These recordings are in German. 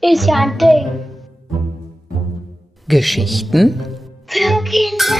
Ist ja ein Ding. Geschichten Für Kinder.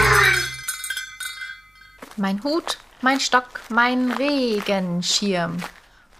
Mein Hut, mein Stock, mein Regenschirm.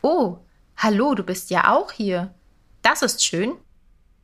Oh, hallo, du bist ja auch hier. Das ist schön.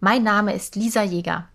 Mein Name ist Lisa Jäger.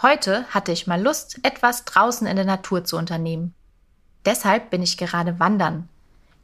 Heute hatte ich mal Lust, etwas draußen in der Natur zu unternehmen. Deshalb bin ich gerade wandern.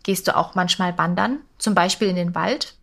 Gehst du auch manchmal wandern, zum Beispiel in den Wald?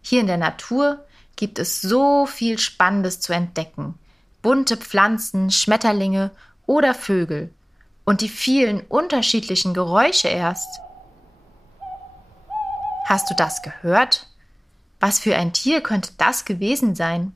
Hier in der Natur gibt es so viel Spannendes zu entdecken. Bunte Pflanzen, Schmetterlinge oder Vögel. Und die vielen unterschiedlichen Geräusche erst. Hast du das gehört? Was für ein Tier könnte das gewesen sein?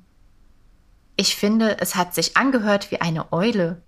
Ich finde, es hat sich angehört wie eine Eule.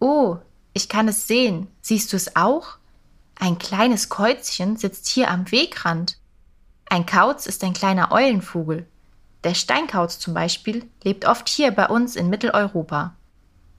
Oh, ich kann es sehen. Siehst du es auch? Ein kleines Käuzchen sitzt hier am Wegrand. Ein Kauz ist ein kleiner Eulenvogel. Der Steinkauz zum Beispiel lebt oft hier bei uns in Mitteleuropa.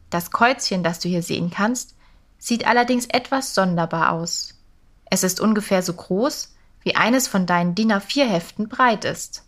Das Käuzchen, das du hier sehen kannst, sieht allerdings etwas sonderbar aus. Es ist ungefähr so groß, wie eines von deinen DIN A4-Heften breit ist.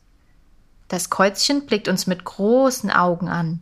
Das Käuzchen blickt uns mit großen Augen an.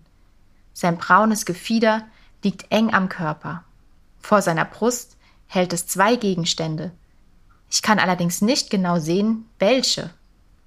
Sein braunes Gefieder liegt eng am Körper. Vor seiner Brust hält es zwei Gegenstände. Ich kann allerdings nicht genau sehen, welche.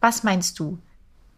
Was meinst du?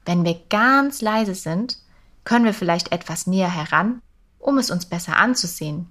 Wenn wir ganz leise sind, können wir vielleicht etwas näher heran, um es uns besser anzusehen.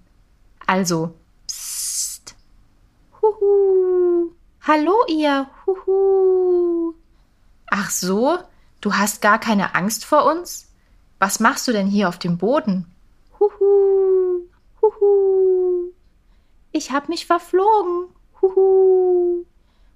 Also, psst. Huhu. Hallo ihr. Huhu. Ach so, du hast gar keine Angst vor uns? Was machst du denn hier auf dem Boden? Huhu. Huhu. Ich hab mich verflogen. Huhu.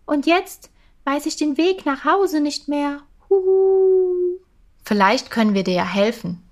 Und jetzt weiß ich den Weg nach Hause nicht mehr. Huhu. Vielleicht können wir dir ja helfen.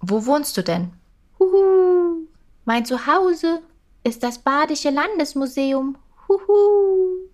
Wo wohnst du denn? Huhu. Mein Zuhause ist das Badische Landesmuseum. Huhu.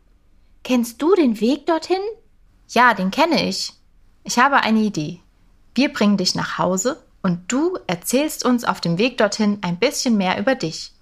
Kennst du den Weg dorthin? Ja, den kenne ich. Ich habe eine Idee. Wir bringen dich nach Hause und du erzählst uns auf dem Weg dorthin ein bisschen mehr über dich.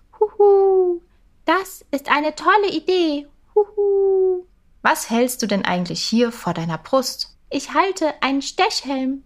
Das ist eine tolle Idee. Huhu. Was hältst du denn eigentlich hier vor deiner Brust? Ich halte einen Stechhelm.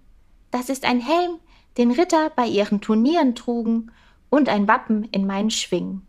Das ist ein Helm, den Ritter bei ihren Turnieren trugen und ein Wappen in meinen Schwingen.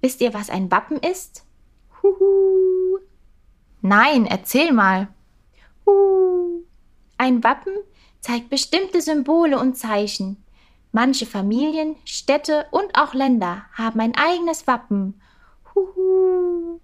Wisst ihr, was ein Wappen ist? Huhu. Nein, erzähl mal. Huhu. Ein Wappen zeigt bestimmte Symbole und Zeichen. Manche Familien, Städte und auch Länder haben ein eigenes Wappen. Huhu.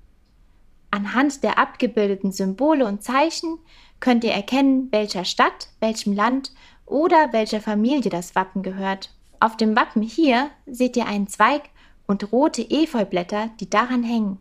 Anhand der abgebildeten Symbole und Zeichen könnt ihr erkennen, welcher Stadt, welchem Land oder welcher Familie das Wappen gehört. Auf dem Wappen hier seht ihr einen Zweig und rote Efeublätter, die daran hängen.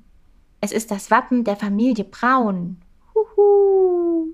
Es ist das Wappen der Familie Braun. Huhu.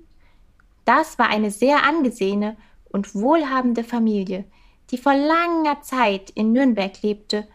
Das war eine sehr angesehene und wohlhabende Familie, die vor langer Zeit in Nürnberg lebte.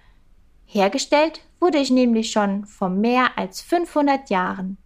Hergestellt wurde ich nämlich schon vor mehr als 500 Jahren.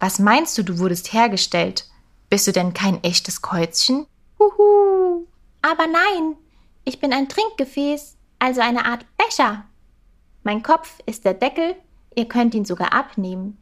Was meinst du, du wurdest hergestellt? Bist du denn kein echtes Käuzchen? Huhu. Aber nein, ich bin ein Trinkgefäß, also eine Art Becher. Mein Kopf ist der Deckel, ihr könnt ihn sogar abnehmen.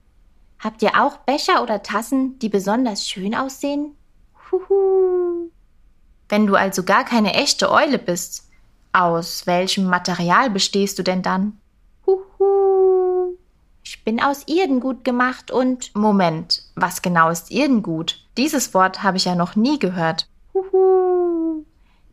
Habt ihr auch Becher oder Tassen, die besonders schön aussehen? Huhu. Wenn du also gar keine echte Eule bist, aus welchem Material bestehst du denn dann? Huhu. Ich bin aus Erdengut gemacht und. Moment, was genau ist Erdengut? Dieses Wort habe ich ja noch nie gehört. Huhu.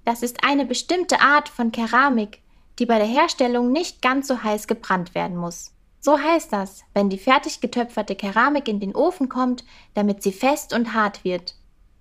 Das ist eine bestimmte Art von Keramik, die bei der Herstellung nicht ganz so heiß gebrannt werden muss. So heißt das, wenn die fertig getöpferte Keramik in den Ofen kommt, damit sie fest und hart wird.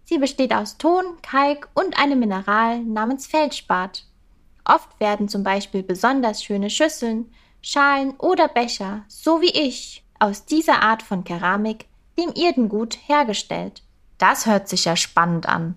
Sie besteht aus Ton, Kalk und einem Mineral namens Feldspat. Oft werden zum Beispiel besonders schöne Schüsseln, Schalen oder Becher, so wie ich, aus dieser Art von Keramik, dem Irdengut, hergestellt. Das hört sich ja spannend an.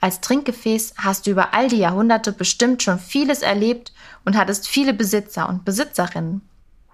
Als Trinkgefäß hast du über all die Jahrhunderte bestimmt schon vieles erlebt und hattest viele Besitzer und Besitzerinnen.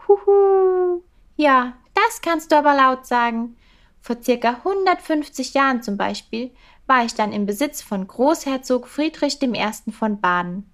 Huhu. Ja, das kannst du aber laut sagen. Vor circa 150 Jahren zum Beispiel war ich dann im Besitz von Großherzog Friedrich I. von Baden.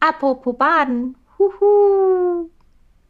Apropos Baden, huhu.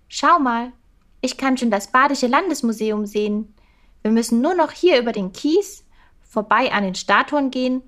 Schau mal, Ich kann schon das Badische Landesmuseum sehen. Wir müssen nur noch hier über den Kies, vorbei an den Statuen gehen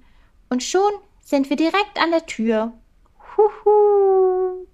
und schon sind wir direkt an der Tür. Huhu.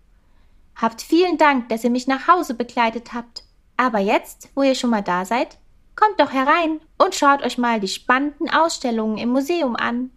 Habt vielen Dank, dass ihr mich nach Hause begleitet habt. Aber jetzt, wo ihr schon mal da seid, kommt doch herein und schaut euch mal die spannenden Ausstellungen im Museum an.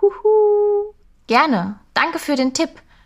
Huhu. Gerne. Danke für den Tipp